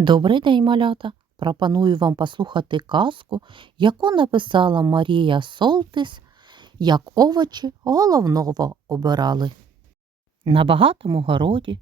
Добрий день, малята! Пропоную вам послухати казку, яку написала Марія Солтис, як овочі головного обирали. На багатому городі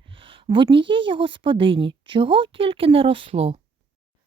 в однієї господині чого тільки не росло.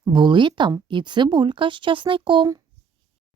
Були там і цибулька з часником,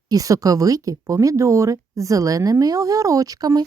і соковиті помідори з зеленими огірочками,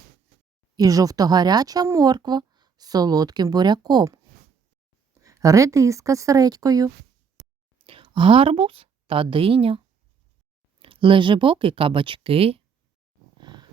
і жовтогаряча морква з солодким буряком редиска з редькою, гарбуз та диня, лежебоки кабачки,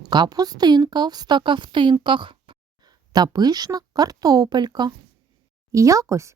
капустинка в стакавтинках та пишна картопелька. Якось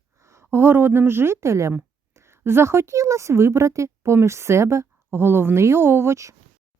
городним жителям захотілось вибрати поміж себе головний овоч.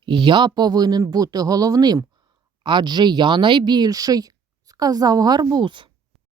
Я повинен бути головним, адже я найбільший, сказав гарбуз.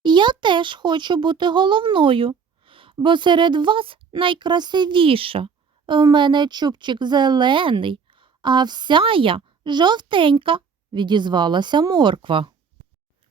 Я теж хочу бути головною, бо серед вас найкрасивіша. В мене чубчик зелений, а вся я жовтенька, відізвалася морква.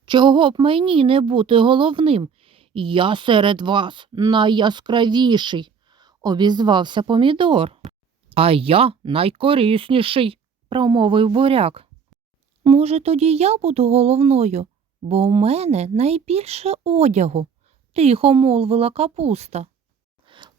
Чого б мені не бути головним? Я серед вас найяскравіший, обізвався помідор. А я найкорисніший, промовив буряк. Може, тоді я буду головною? Бо у мене найбільше одягу, тихо мовила капуста.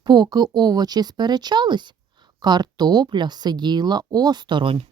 Поки овочі сперечались, картопля сиділа осторонь.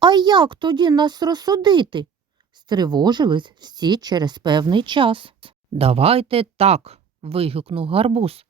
А як тоді нас розсудити? стривожились всі через певний час. Давайте так, вигукнув гарбуз.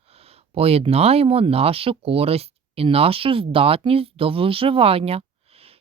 Поєднаємо нашу користь і нашу здатність до виживання.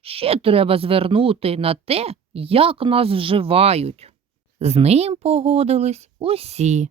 Ще треба звернути на те, як нас вживають. З ним погодились усі.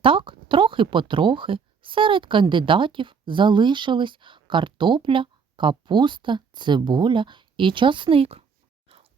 Так, трохи потрохи, серед кандидатів залишились картопля, капуста, цибуля і часник.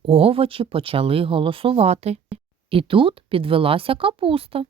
Овочі почали голосувати. І тут підвелася капуста.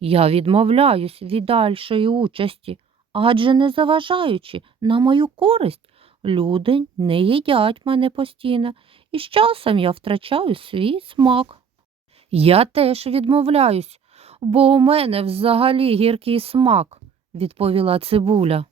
Я відмовляюсь від дальшої участі, адже не заважаючи на мою користь, люди не їдять мене постійно, і з часом я втрачаю свій смак. Я теж відмовляюсь, бо у мене взагалі гіркий смак, відповіла цибуля.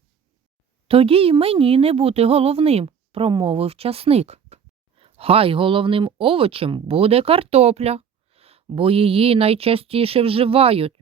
Тоді й мені не бути головним, промовив часник. Хай головним овочем буде картопля, бо її найчастіше вживають.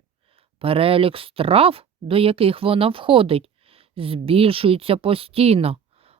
Перелік страв, до яких вона входить, збільшується постійно.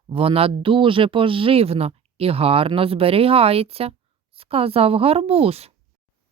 Вона дуже поживна і гарно зберігається, сказав гарбуз.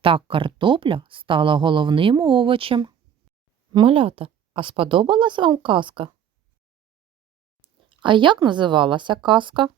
Так картопля стала головним овочем. Малята, а сподобалась вам казка? А як називалася казка?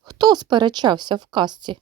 Хто сперечався в казці?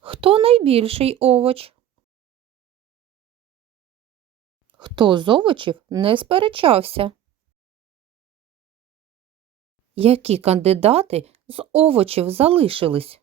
Хто найбільший овоч? Хто з овочів не сперечався? Які кандидати з овочів залишились?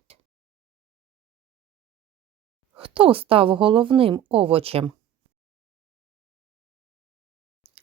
Хто став головним овочем?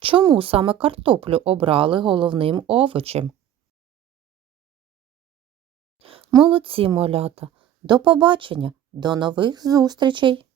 Чому саме картоплю обрали головним овочем? Молодці малята! До побачення, до нових зустрічей!